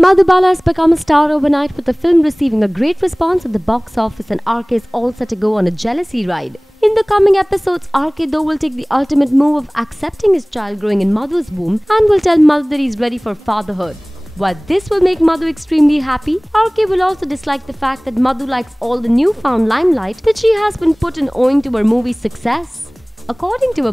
Madhubala has become a star overnight with the film receiving a great response at the box office and RK is all set to go on a jealousy ride. In the coming episodes, RK though will take the ultimate move of accepting his child growing in Madhu's womb and will tell Madhu that he's ready for fatherhood. While this will make Madhu extremely happy, RK will also dislike the fact that Madhu likes all the newfound limelight that she has been put in owing to her movie's success. According to a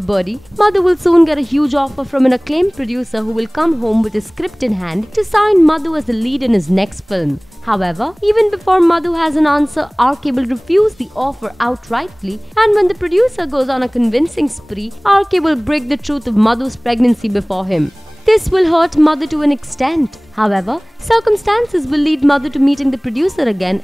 birdie, Madhu will soon get a huge offer from an acclaimed producer who will come home with his script in hand to sign Madhu as the lead in his next film. However, even before Madhu has an answer, RK will refuse the offer outrightly, and when the producer goes on a convincing spree, RK will break the truth of Madhu's pregnancy before him. This will hurt Madhu to an extent. However, circumstances will lead Madhu to meeting the producer again,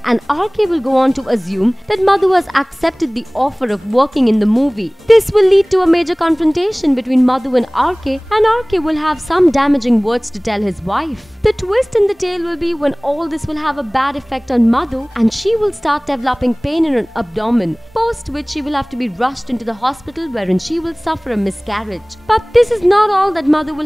and RK will go on to assume that Madhu has accepted the offer of working in the movie. This will lead to a major confrontation between Madhu and RK, and RK will have some damaging words to tell his wife. The twist in the tale will be when all this will have a bad effect on Madhu and she will start developing pain in her abdomen, post which she will have to be rushed into the hospital wherein she will suffer a miscarriage. But this is not all that Madhu will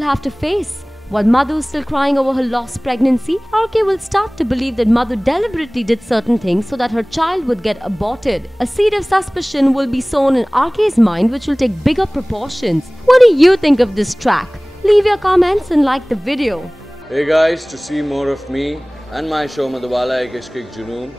have to face. While Madhu is still crying over her lost pregnancy, RK will start to believe that Madhu deliberately did certain things so that her child would get aborted. A seed of suspicion will be sown in RK's mind which will take bigger proportions. What do you think of this track? Leave your comments and like the video. Hey guys, to see more of me and my show Madhubala Ek Ishq Ek Junoon,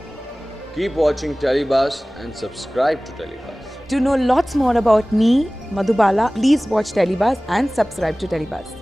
keep watching Telebuzz and subscribe to Telebuzz. To know lots more about me, Madhubala, please watch Telebuzz and subscribe to Telebuzz.